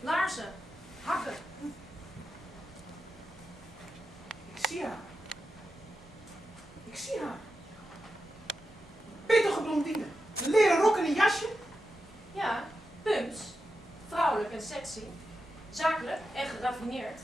Laarzen. Hakken. Ik zie haar. Ik zie haar. Pittige blondine. Een leren rok en een jasje. Ja, pumps. Vrouwelijk en sexy. Zakelijk en geraffineerd.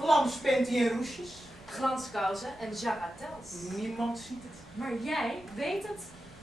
Glanspanty en roesjes. Glanskousen en jarratels. Niemand ziet het. Maar jij weet het.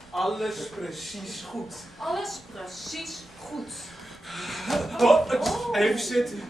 Alles precies goed. Alles precies goed. Oh, even zitten.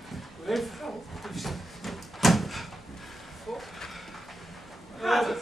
Even, even zitten. Oh. Gaat het?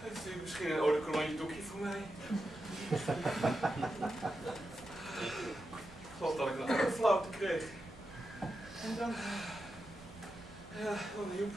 Heeft u misschien een eau de cologne doekje voor mij? Ik geloof dat ik een andere flauwte kreeg. En dan... Ja, dan hielp.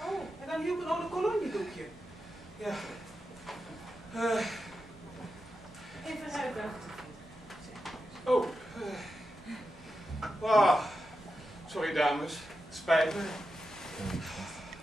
Oh, en dan hielp een oude cologne doekje. Ja. Eh, Even ruiken. Oh. eh. Ah, sorry dames. Het spijt me.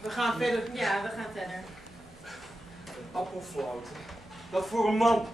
We gaan verder. Ja, we gaan verder. Appelflauwte. Dat voor een man.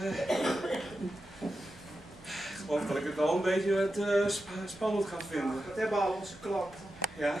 Eh, Ik geloof dat ik het wel een beetje te sp- spannend ga vinden. Dat hebben al onze klanten. Ja,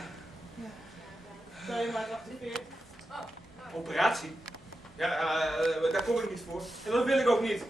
Kan je maar 48? operatie. Ja, eh, daar kom ik niet voor. En dat wil ik ook niet.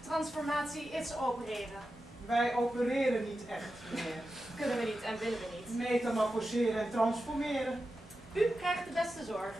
Transformatie is opereren. Wij opereren niet echt, meneer. Kunnen we niet en willen we niet. Metamorfoseren en transformeren. U krijgt de beste zorg.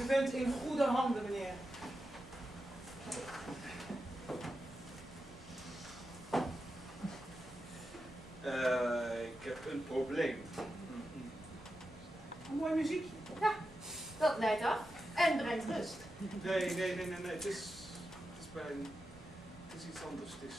U bent in goede handen, meneer. Eh, ik heb een probleem. Mooi muziekje. Dat leidt af en brengt rust. Nee, nee, nee, nee, nee. Het is, het is bij een, het is iets anders. Het is,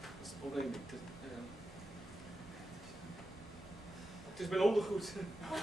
dat is het probleem niet. Het, eh, het is mijn ondergoed.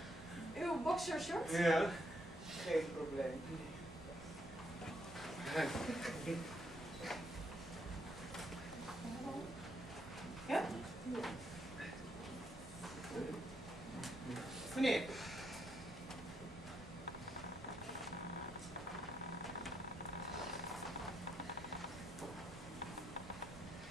Uw boxershort? Ja. Geen probleem. Ja? Meneer.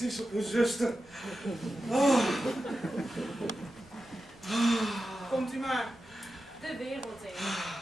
Precies op mijn zuster. Oh. Komt u maar. De wereld in.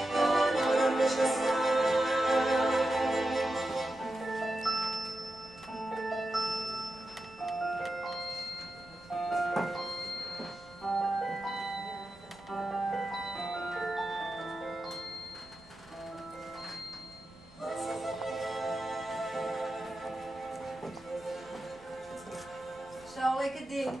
Lekker ding.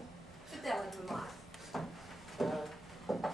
Vertel het me maar. Uh,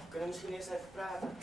kunnen we misschien eerst even praten?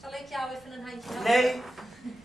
Zal ik jou even een handje helpen? Nee,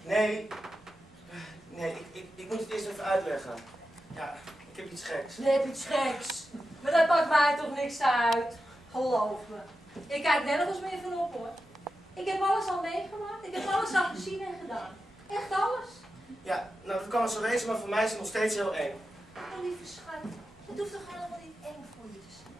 nee. Nee, ik, ik, ik moet het eerst even uitleggen. Ja, ik heb iets geks. Nee, heb iets geks. Maar dat maakt mij toch niks uit. Geloof me. Ik kijk nergens meer van op hoor. Ik heb alles al meegemaakt. Ik heb alles al gezien en gedaan. Echt alles. Ja, nou dat kan het zo wezen, maar voor mij is het nog steeds heel eng. Oh, lieve schat. Het hoeft toch helemaal niet eng voor je te zijn.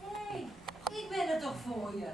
Hé, ik ben er toch voor je.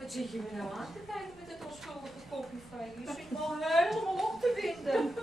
Wat zit je me nou aan te kijken met het onschuldige van je? Zit me al helemaal op te winden.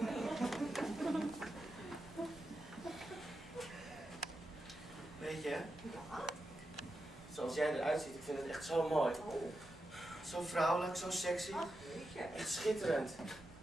Weet je, Ja? zoals jij eruit ziet, ik vind het echt zo mooi. Oh, Zo vrouwelijk, zo sexy. ach, weet je. Echt schitterend.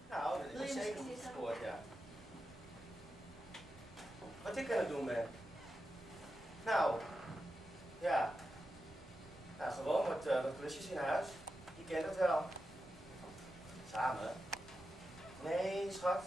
Nou, dat is zeker goed gescoord, ja. Wat ik aan het doen ben? Nou, ja. Gewoon wat, klusjes in huis. Je kent het wel. Samen? Nee, schat.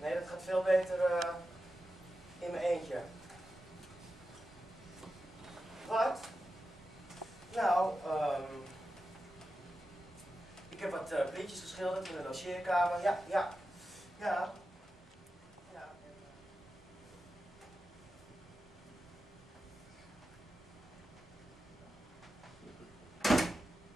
Nee, dat gaat veel beter eh, in mijn eentje. Wat? Nou, ehm ik heb wat uh, geschilderd in de logeerkamer. Ja, ja. ja.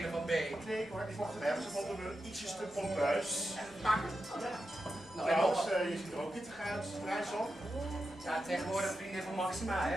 Leden van B? Nee hoor, ik mocht hem hebben. Ze vonden me ietsjes te pompeus. Nou, Trouwens, eh, je ziet er ook hittig uit, Brijs op. Ja, tegenwoordig vriendin van Maxima, hè?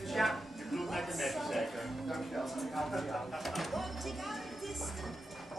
Dus ja. Je bedoelt lekker netjes zeker. Dankjewel. Ik hou van jou.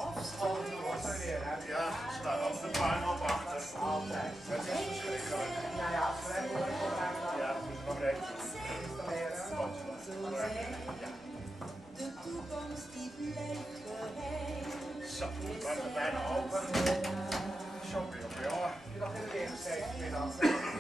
Alles nog wat weer, hè? Ja, ze staan altijd een paar op achter. Altijd. Dat is verschrikkelijk. Nou ja, als we hebben het Ja, dat moet gewoon Zo, we er bijna open. Zo weer op, jongen. Je nog in de weer gezeten vanmiddag?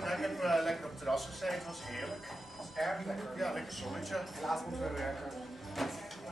Ja, ik heb eh, lekker op het terras gezeten, was heerlijk. Is erg lekker. Ja, lekker zonnetje. Later moeten we werken.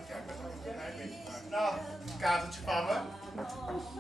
Ja, ik ben ook blij mee. Nou, katertje van me.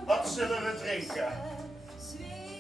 Wat zullen we drinken?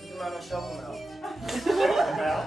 Doe maar een chocomel. Wel,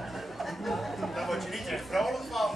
daar word je niet echt vrolijk van.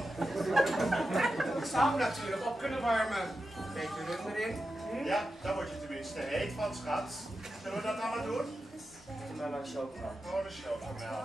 Ik zou natuurlijk op kunnen warmen. Beetje rum erin. Ja, daar word je tenminste heet van, schat. Zullen we dat dan maar doen? Doe maar chocomel. Gewoon een chocomel.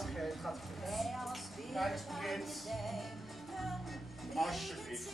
Oké, het gaat goed. Kijk eens, Prins. Alsjeblieft.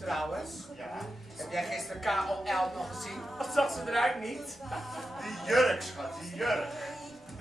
Trouwens, Ja. heb jij gisteren KOL nog gezien? Wat zag ze eruit niet? Die jurk, schat, die jurk.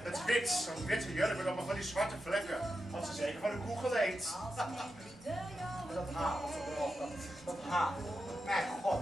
Het wit, zo'n witte jurk met allemaal van die zwarte vlekken. Had ze zeker van een koe geleend. Dat haar, erop, dat, dat haar. Mijn god.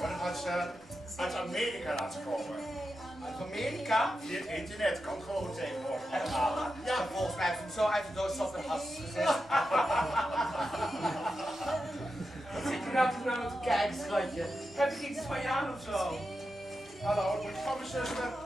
Maar dat had ze uit Amerika laten komen. Uit Amerika? Via het internet kan gewoon tegenwoordig allemaal. Ja, volgens mij heeft hem zo uit de doos de has gezet. Wat zit je nou te nou te kijken, schatje? Heb ik iets van je aan of zo? Hallo, moet je van mijn zuster?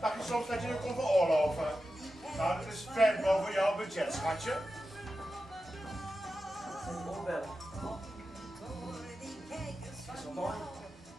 Dacht je soms dat je er kon veroorloven? Nou, dat is ver boven jouw budget, schatje. Oorbellen. Is wel mooi.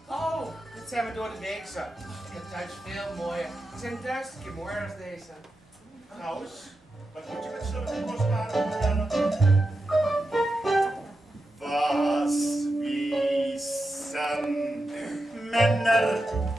Oh, dit zijn we door de week. Ik heb thuis veel mooier. Het zijn duizend keer mooier als deze. Trouwens, wat moet je met zulke kostbare modellen? Was wie zijn. Männer,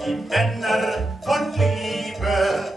die Männer von Liebe.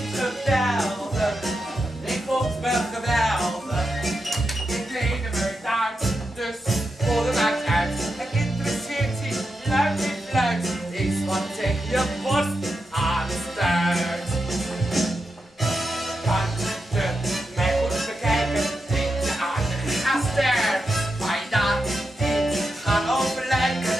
of that.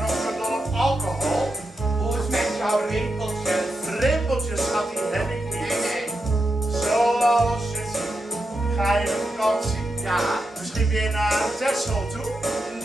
maar nog alcohol? Hoe is met jouw rimpeltje. Rimpeltjes, gaat die heb ik niet. Nee, nee. Zoals je ziet, ga je op vakantie? Ja. Misschien weer naar Texel toe?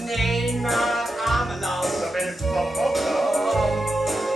Nee, naar Ameland. Daar ben oh, ik van ook wel.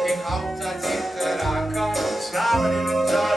Ik hou dat ik eraan kan. Samen in een tuin.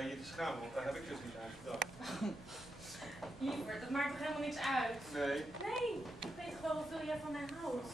ik je te schamen, want daar heb ik dus niet aan gedacht. Lieverd, dat maakt toch helemaal niks uit? Nee. Nee, ik weet gewoon hoeveel jij van mij houdt.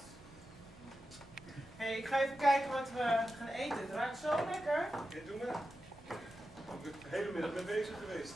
Hé, hey, ik ga even kijken wat we gaan eten. Het ruikt zo lekker. Dit doen we. Ik ben de hele middag mee bezig geweest.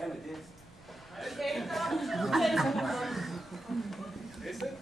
En met dit. Oké, dan. Is het?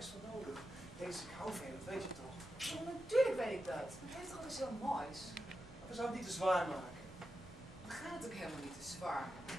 nergens voor nodig. Deze ik hou van dat weet je toch? Ja, natuurlijk weet ik dat. Het heeft toch iets heel moois? Maar we zouden het niet te zwaar maken. We gaan het ook helemaal niet te zwaar maken.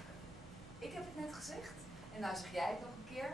Ik heb het net gezegd. En nou zeg jij het nog een keer.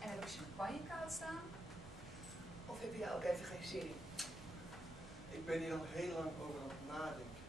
En heb ik champagne koud staan? Of heb je daar ook even geen zin in? Ik ben hier al heel lang over aan het nadenken.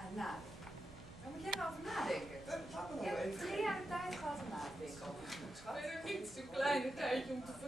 Aan nadenken? Waar moet jij nou over nadenken? Dat laat nog even. 哎，太恐怖。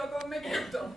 Ook al een make-up dan.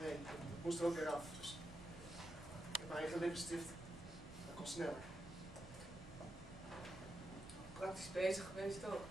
Nee, dat moest er ook weer af. Dus ik heb mijn eigen lippenstift. Dat komt sneller. Praktisch bezig geweest ook.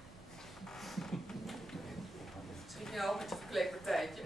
Schiet je ook met je verkleedpartijtje.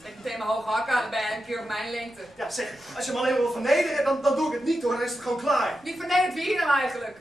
Trek meteen mijn hoge hakken aan bij een keer op mijn lengte. Ja, zeg, als je me alleen maar wil vernederen, dan, dan doe ik het niet hoor. Dan is het gewoon klaar. Wie vernedert wie nou eigenlijk?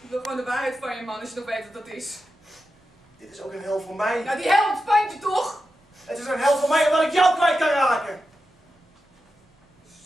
Ik wil gewoon de waarheid van je man, als je nog weet wat dat is. Is ook een hel voor mij. Nou, die hel ontspant je toch? Het is een hel voor mij omdat ik jou kwijt kan raken.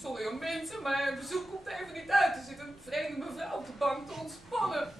Sorry om mensen, maar het bezoek komt even niet uit. Er zit een vreemde mevrouw op de bank te ontspannen.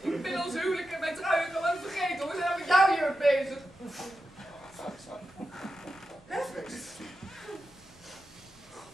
ik ben ons huwelijk en mijn trui al lang vergeten hoor. We zijn met jou hier bezig.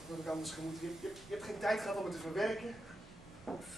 Wat ik anders gemoet? Je, je, je hebt geen tijd gehad om het te verwerken.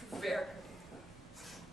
Verwerken.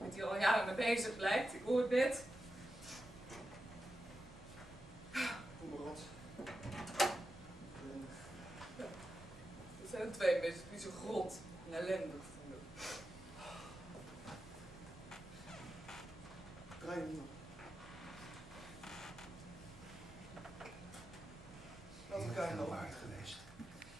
Ben hier al jaren mee bezig, lijkt. Ik hoor het